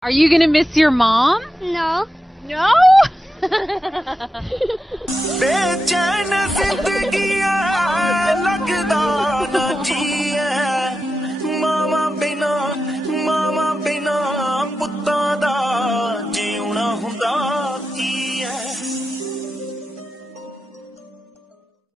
Are you gonna miss your mom? No. No?